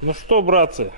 Ну что, братцы,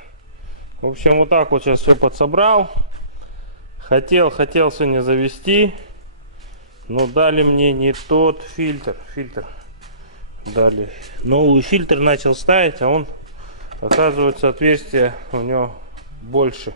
в общем, вот так вот сейчас все подсобрал. Хотел, хотел сегодня завести, но дали мне не тот фильтр. Фильтр дали. Новый фильтр начал ставить, а он, оказывается, отверстие у него больше.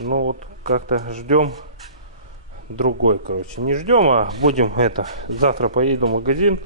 Ну вот как-то ждем другой, короче. Не ждем, а будем это. Завтра поеду в магазин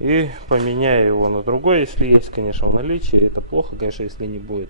и поменяю его на другой, если есть, конечно, в наличии. Это плохо, конечно, если не будет.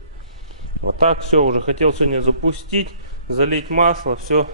Вот так все, уже хотел сегодня запустить, залить масло, все.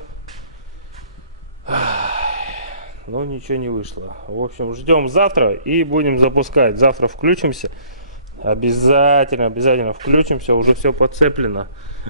Но ничего не вышло. В общем, ждем завтра и будем запускать. Завтра включимся. Обязательно, обязательно включимся. Уже все подцеплено.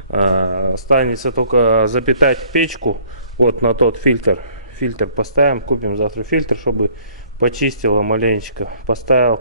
А, останется только запитать печку вот на тот фильтр. Фильтр поставим, купим завтра фильтр, чтобы почистила маленечко. Поставил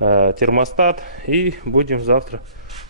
э, термостат и будем завтра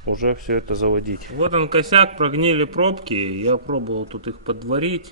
уже все это заводить. Вот он косяк, прогнили пробки. Я пробовал тут их подварить.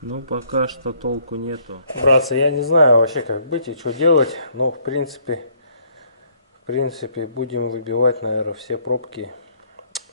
Но пока что толку нету. Братцы, я не знаю вообще как быть и что делать. Но в принципе, в принципе будем выбивать, наверное, все пробки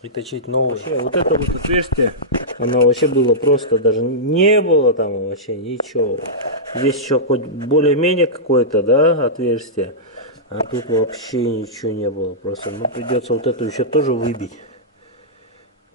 и точить новые. Вообще, вот это вот отверстие, оно вообще было просто, даже не было там вообще ничего. Здесь еще хоть более-менее какое-то, да, отверстие. А тут вообще ничего не было. Просто, ну, придется вот эту еще тоже выбить.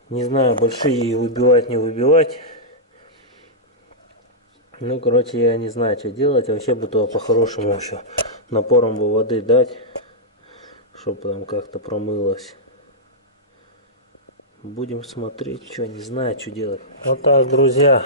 Не знаю, большие выбивать, не выбивать. Ну, короче, я не знаю, что делать. Вообще бы то по-хорошему еще напором бы воды дать, чтобы там как-то промылось. Будем смотреть, что, не знаю, что делать. Вот так, друзья.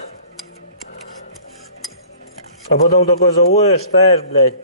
А потом такой завоешь, ставишь, блядь,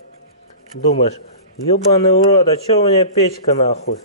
думаешь, ебаный урод, а что у меня печка нахуй?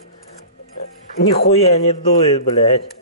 Нихуя не дует, блядь.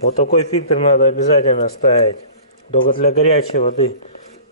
Вот такой фильтр надо обязательно ставить. Только для горячей воды,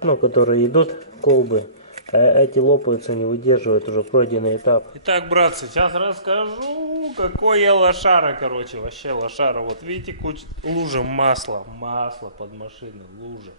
ну, которые идут, колбы, эти лопаются, не выдерживают уже пройденный этап. Итак, братцы, сейчас расскажу, какой я лошара, короче, вообще лошара. Вот видите, куча, лужа масла, масло под машиной, лужа.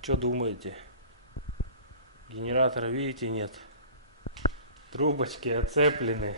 Что думаете? Генератора, видите, нет. Трубочки оцеплены.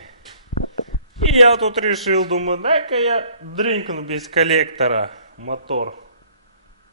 И я тут решил, думаю, дай-ка я дринкну без коллектора мотор.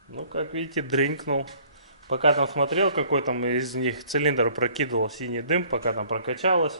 Ну, как видите, дрынкнул. Пока там смотрел, какой там из них цилиндр прокидывал синий дым, пока там прокачалось.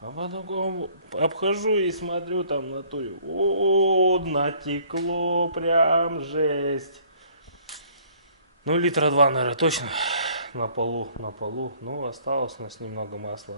А потом обхожу и смотрю там на ту. О, натекло, прям жесть. Ну, литра два, наверное, точно на полу, на полу. Ну, осталось у нас немного масла.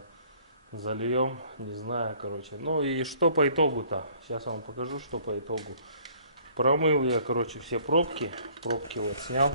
Зальем, не знаю, короче. Ну и что по итогу-то? Сейчас вам покажу, что по итогу. Промыл я, короче, все пробки. Пробки вот снял.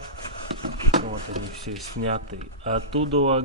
Вот они все сняты. Оттуда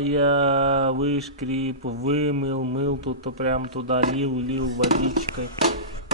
я вышкрип, вымыл, мыл тут прям туда лил, лил водичкой.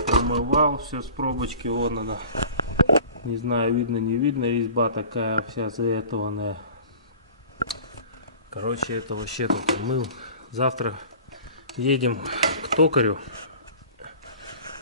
Промывал все с пробочки. Вон она. Не знаю, видно, не видно. Резьба такая вся заэтованная. Короче, это вообще тут мыл. Завтра едем к токарю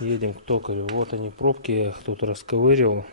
едем к токарю. Вот они пробки, я их тут расковыривал.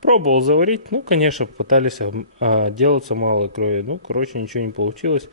Пробовал заварить, ну, конечно, пытались отделаться малой крови. Ну, короче, ничего не получилось.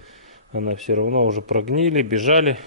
Она все равно уже прогнили, бежали.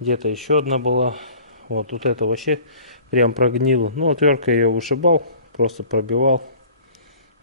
Где-то еще одна была. Вот тут это вообще прям прогнила. Ну, отверткой ее вышибал, просто пробивал.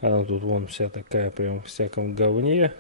Она тут вон вся такая, прям в всяком говне.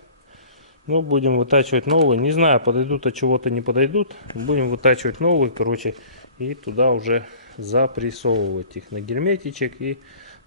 Ну, будем вытачивать новые. Не знаю, подойдут, а чего-то не подойдут. Будем вытачивать новые, короче и туда уже запрессовывать их на герметичек и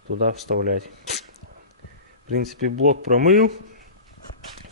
туда вставлять. В принципе, блок промыл,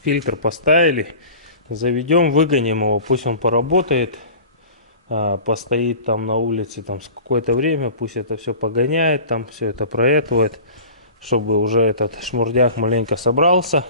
фильтр поставили, заведем, выгоним его, пусть он поработает, а, постоит там на улице там какое-то время, пусть это все погоняет, там все это проэтывает, чтобы уже этот шмурдяк маленько собрался.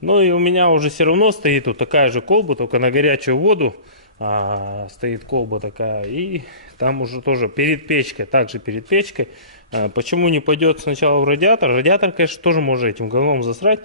Ну и у меня уже все равно стоит вот такая же колба, только на горячую воду а, стоит колба такая. И там уже тоже перед печкой, также перед печкой. А, почему не пойдет сначала в радиатор? Радиатор, конечно, тоже может этим говном засрать.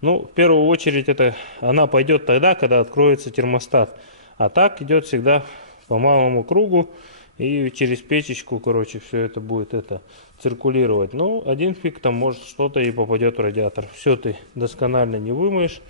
Ну, в первую очередь, это она пойдет тогда, когда откроется термостат. А так идет всегда по малому кругу. И через печечку, короче, все это будет это циркулировать. Ну, один фиг там может что-то и попадет в радиатор. Все ты досконально не вымоешь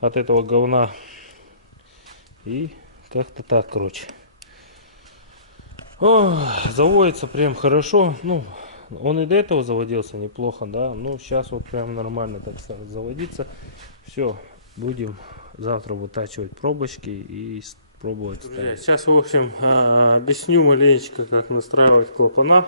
от этого говна. И как-то так, короче. Ох, заводится прям хорошо. Ну, он и до этого заводился неплохо, да. Ну, сейчас вот прям нормально так стал заводиться. Все, будем завтра вытачивать пробочки и пробовать. Друзья, сейчас, в общем, а, объясню маленечко, как настраивать клапана.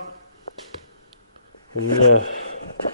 У меня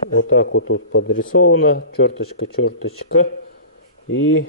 вот так вот тут подрисовано, черточка, черточка и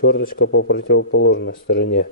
черточка по противоположной стороне.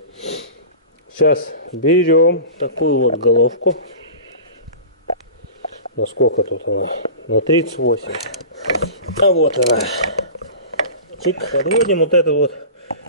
Сейчас берем такую вот головку. На сколько тут она? На 38. А вот она. Чик. Подводим вот эту вот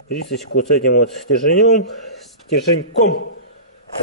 рисочку с этим вот стержнем, стерженьком.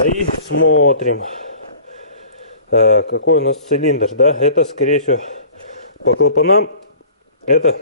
И смотрим, э, какой у нас цилиндр. Да? Это, скорее всего, по клапанам это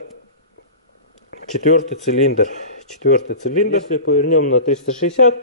четвертый цилиндр. Четвертый цилиндр. Если повернем на 360,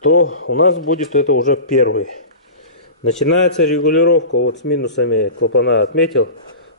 то у нас будет это уже первый. Начинается регулировка вот с минусами клапана отметил.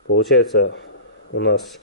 Получается у нас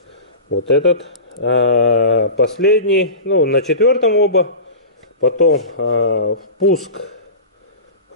вот этот. А, последний, ну на четвертом оба. Потом а, впуск.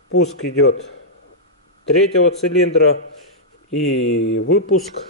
Впуск идет третьего цилиндра. И выпуск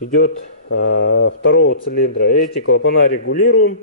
идет второго цилиндра. Эти клапана регулируем.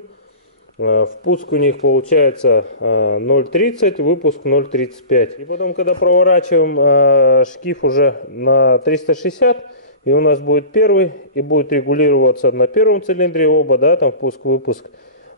А, Впуск у них получается а, 0,30, выпуск 0,35. И потом, когда проворачиваем шкив уже на 360, и у нас будет первый, и будет регулироваться на первом цилиндре оба, да, там впуск-выпуск.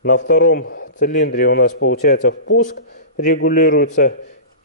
На втором цилиндре у нас получается впуск регулируется,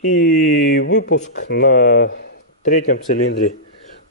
и выпуск на третьем цилиндре.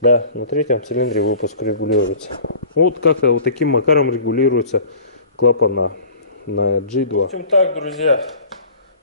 Да, на третьем цилиндре выпуск регулируется. Вот как-то вот таким макаром регулируется клапана на G2. В общем так, друзья,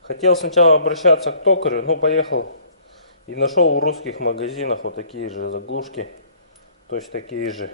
хотел сначала обращаться к токарю, но поехал и нашел в русских магазинах вот такие же заглушки, точно такие же.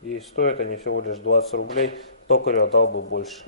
И стоят они всего лишь 20 рублей, токарю отдал бы больше.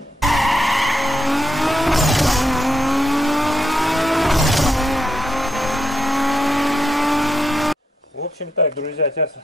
Общем так, друзья, сейчас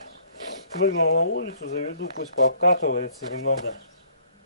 выгнал на улицу, заведу, пусть пообкатывается немного.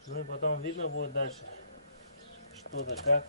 Ну и потом видно будет дальше, что-то как.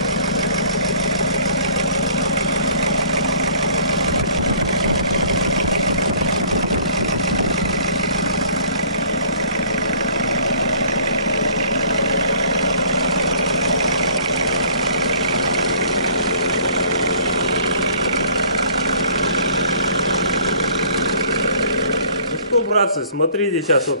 Братцы, смотрите, сейчас вот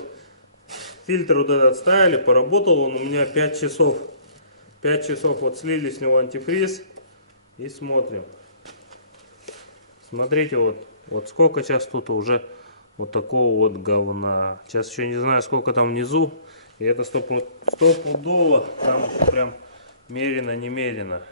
фильтр вот этот ставили, поработал он у меня 5 часов. 5 часов вот слили с него антифриз и смотрим. Смотрите вот, вот сколько сейчас тут уже вот такого вот говна. Сейчас еще не знаю сколько там внизу. И это стоп- стопудово, там еще прям мерено-немерено.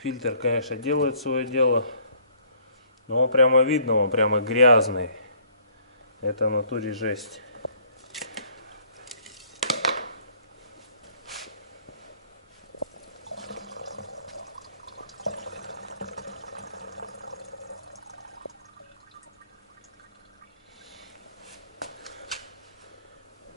Фильтр, конечно, делает свое дело. Но он прямо видно, он прямо грязный. Это в натуре жесть.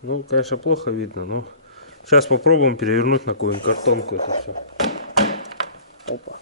Ну, конечно, плохо видно, но сейчас попробуем перевернуть на какую-нибудь картонку это все. Опа.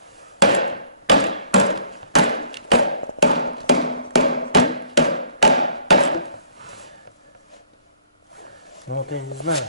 Вот я не знаю.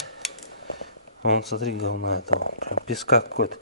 Вон, смотри, говна это вон, прям песка какой-то.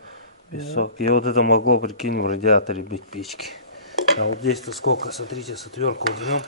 Песок. И вот это могло, прикинь, в радиаторе быть печки. А вот здесь-то сколько, смотрите, с отвертку возьмем.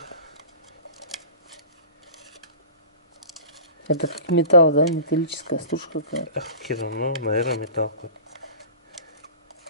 Это как металл, да? Металлическая стушка какая-то. Эх, хер, ну, наверное, металл какой-то.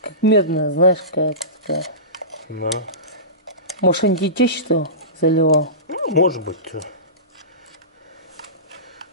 Как медная, знаешь, какая-то такая. Ну, Может, антитечь что заливал? ну, может быть.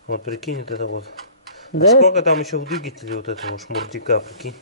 Вот прикинь, вот это вот. А Да? Сколько там еще в двигателе вот этого шмурдика, прикинь?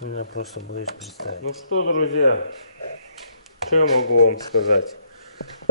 Я просто боюсь представить. Ну что, друзья, что я могу вам сказать?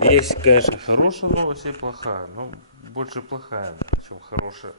Есть, конечно, хорошая новость и плохая. Но больше плохая, чем хорошая.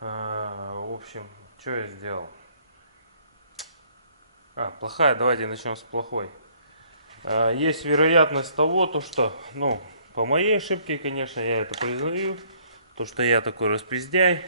А, в общем, что я сделал? А, плохая, давайте начнем с плохой. А, есть вероятность того, то, что, ну, по моей ошибке, конечно, я это признаю, то, что я такой распиздяй.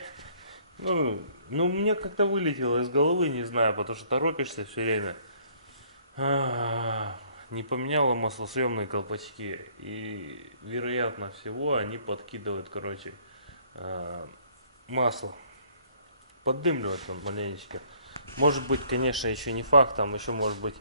Ну, ну, мне как-то вылетело из головы, не знаю, потому что торопишься все время. А, не поменяла маслосъемные колпачки. И, вероятно всего, они подкидывают, короче, а, масло. Поддымливает он маленечко. Может быть, конечно, еще не факт, там еще может быть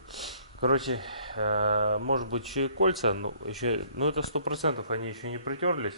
Короче, э, может быть еще и кольца, но еще, ну это сто процентов они еще не притерлись.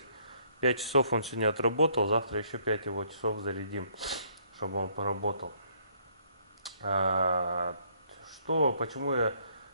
5 часов он сегодня отработал, завтра еще 5 его часов зарядим, чтобы он поработал. А, что, почему я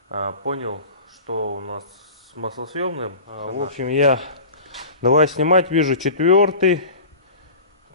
а, понял, что у нас с маслосъемным? А, в общем, я давай снимать, вижу четвертый,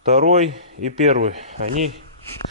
второй и первый. Они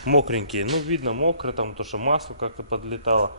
мокренькие. Ну, видно мокро, там то, что масло как-то подлетало.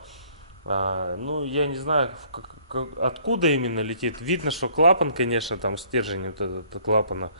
А, ну, я не знаю, как, как, откуда именно летит. Видно, что клапан, конечно, там стержень вот этот клапана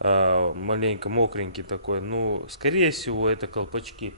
а, маленько мокренький такой. Ну, скорее всего, это колпачки.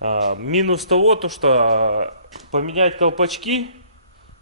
А, минус того, то, что поменять колпачки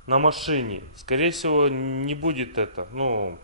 на машине, скорее всего, не будет это. Ну,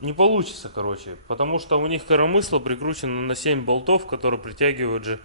не получится, короче. Потому что у них коромысло прикручено на 7 болтов, которые притягивают же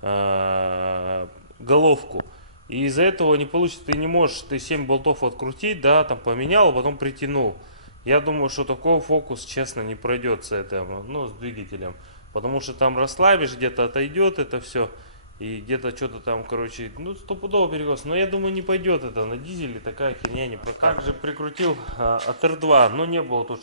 а, головку. И из-за этого не получится, ты не можешь, ты 7 болтов открутить, да, там поменял, а потом притянул. Я думаю, что такой фокус, честно, не пройдет с этим, ну, с двигателем. Потому что там расслабишь, где-то отойдет это все. И где-то что-то там, короче, ну, стопудово перекос. Но я думаю, не пойдет это. На дизеле такая херня не прокатит. Также прикрутил а, от R2, но не было тут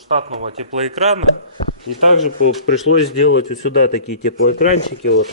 штатного теплоэкрана. И также пришлось сделать вот сюда такие теплоэкранчики, вот,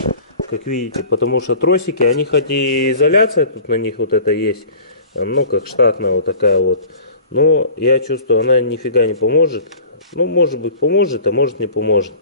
как видите. Потому что тросики, они хоть и изоляция тут на них вот это есть, ну, как штатная вот такая вот. Но я чувствую, она нифига не поможет. Ну, может быть, поможет, а может не поможет.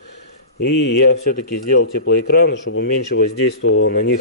И я все-таки сделал теплоэкраны, чтобы меньше воздействовало на них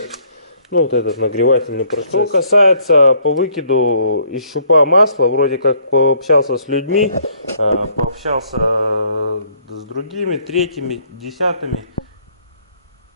ну, вот этот нагревательный процесс. Что касается по выкиду из щупа масла, вроде как пообщался с людьми, а, пообщался э, с другими, третьими, десятыми.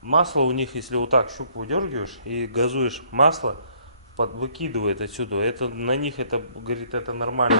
Масло у них, если вот так щуп выдергиваешь и газуешь масло, под, выкидывает отсюда. Это на них это говорит это нормально.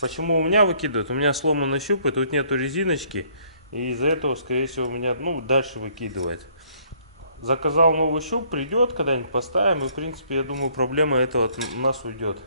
Почему у меня выкидывают? У меня сломанный щуп, и тут нету резиночки. И из-за этого, скорее всего, у меня ну, дальше выкидывает. Заказал новый щуп, придет, когда-нибудь поставим. И, в принципе, я думаю, проблема этого от нас уйдет.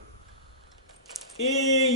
И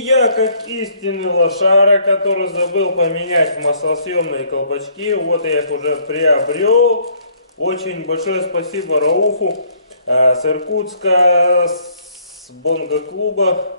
я, как истинный лошара, который забыл поменять маслосъемные колпачки, вот я их уже приобрел. Очень большое спасибо Рауфу э, с Иркутска, с Бонго клуба.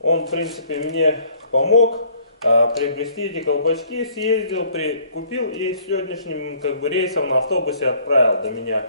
Он, в принципе, мне помог. А, приобрести эти колпачки, съездил, при, купил и сегодняшним как бы рейсом на автобусе отправил до меня.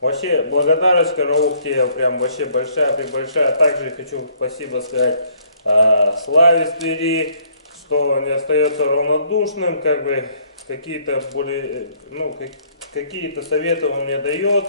Вообще, благодарность Караухте, прям вообще большая, большая. Также хочу спасибо сказать э, Славе Твери, что не остается равнодушным, как бы какие-то более, ну, как, какие-то советы он мне дает.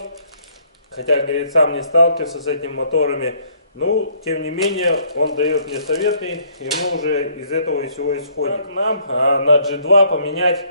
Хотя, говорит, сам не сталкивался с этими моторами. Ну, тем не менее, он дает мне советы, и мы уже из этого и всего исходим. Как нам а, на G2 поменять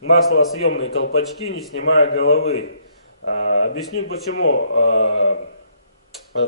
маслосъемные колпачки, не снимая головы? А, объясню почему. А,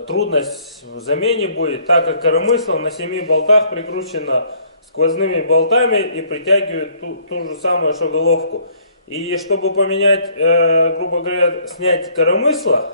трудность в замене будет, так как коромысло на 7 болтах прикручено сквозными болтами и притягивает ту, ту же самую что головку. И чтобы поменять, э, грубо говоря, снять коромысло,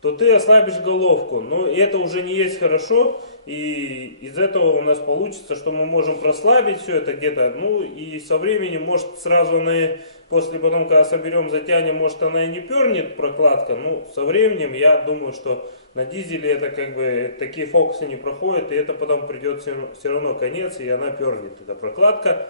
то ты ослабишь головку. Но это уже не есть хорошо, и из этого у нас получится, что мы можем прослабить все это где-то, ну и со временем, может сразу она, после потом, когда соберем, затянем, может она и не пернет прокладка, ну со временем я думаю, что на дизеле это как бы такие фокусы не проходят, и это потом придет все равно конец, и она пернет, эта прокладка.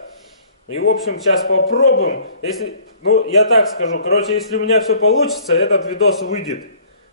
И в общем сейчас попробуем, если, ну я так скажу, короче, если у меня все получится, этот видос выйдет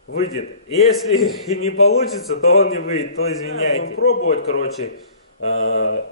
выйдет. Если не получится, то он не выйдет, то извиняйте. Будем пробовать, короче, э,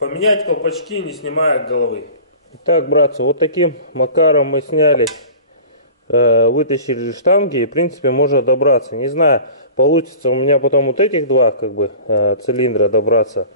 поменять колпачки, не снимая головы. Итак, братцы, вот таким макаром мы сняли э, вытащили штанги и, в принципе, можно добраться. Не знаю, получится у меня потом вот этих два, как бы, э, цилиндра добраться.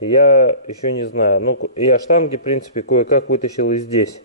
Я еще не знаю. Ну, я штанги, в принципе, кое-как вытащил и здесь.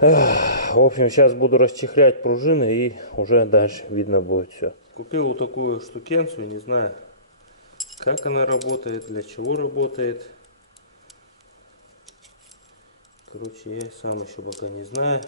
В общем, сейчас буду расчехлять пружины и уже дальше видно будет все. Купил вот такую штукенцию, не знаю, как она работает, для чего работает. Короче, я сам еще пока не знаю.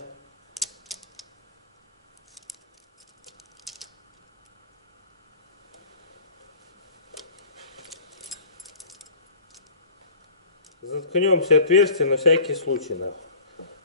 Заткнем все отверстия на всякий случай. Нахуй.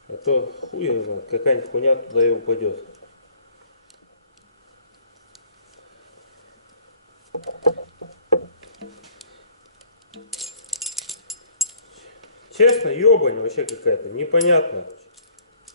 А то знает, какая-нибудь хуйня туда и упадет. Честно, ебань вообще какая-то, непонятно.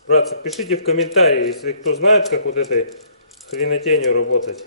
Братцы, пишите в комментарии, если кто знает, как вот этой хренотенью работать.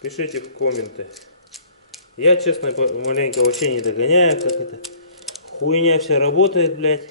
Пишите в комменты. Я, честно, маленько вообще не догоняю, как это хуйня вся работает, блядь.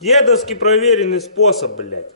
Дедовский проверенный способ, блядь.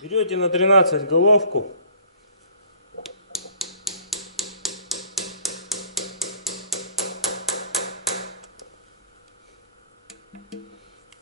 Берете на 13 головку.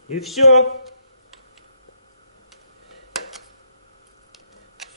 И все.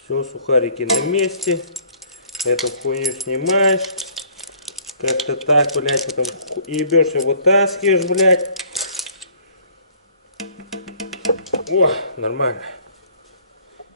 Все, сухарики на месте. Эту хуйню снимаешь. Как-то так, блядь, потом ебешься, вытаскиваешь, блядь. О, нормально.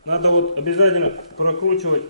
Надо вот обязательно прокручивать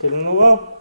коленвал.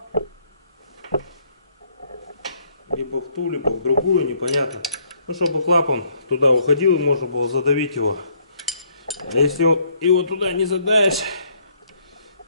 Либо в ту, либо в другую, непонятно. Ну, чтобы клапан туда уходил, и можно было задавить его. А если его туда не задавишь,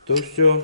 то все.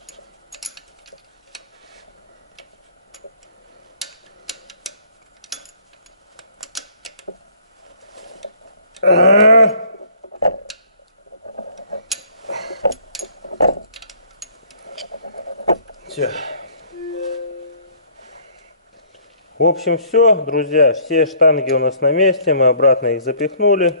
Общем, все, друзья, все штанги у нас на месте, мы обратно их запихнули.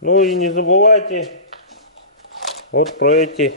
Ну и не забывайте вот про эти,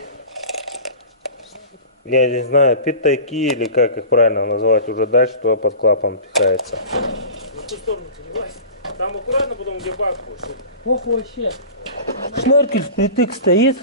я не знаю, пятаки или как их правильно назвать уже дальше, туда под клапан пихается. Там аккуратно потом где бак будет. Ох, вообще. Шноркель впритык стоит.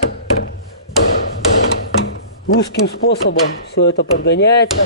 Русским способом все это подгоняется.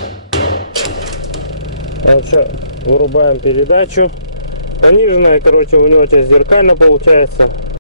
Вообще, вырубаем передачу. Пониженная, короче, у него сейчас зеркально получается.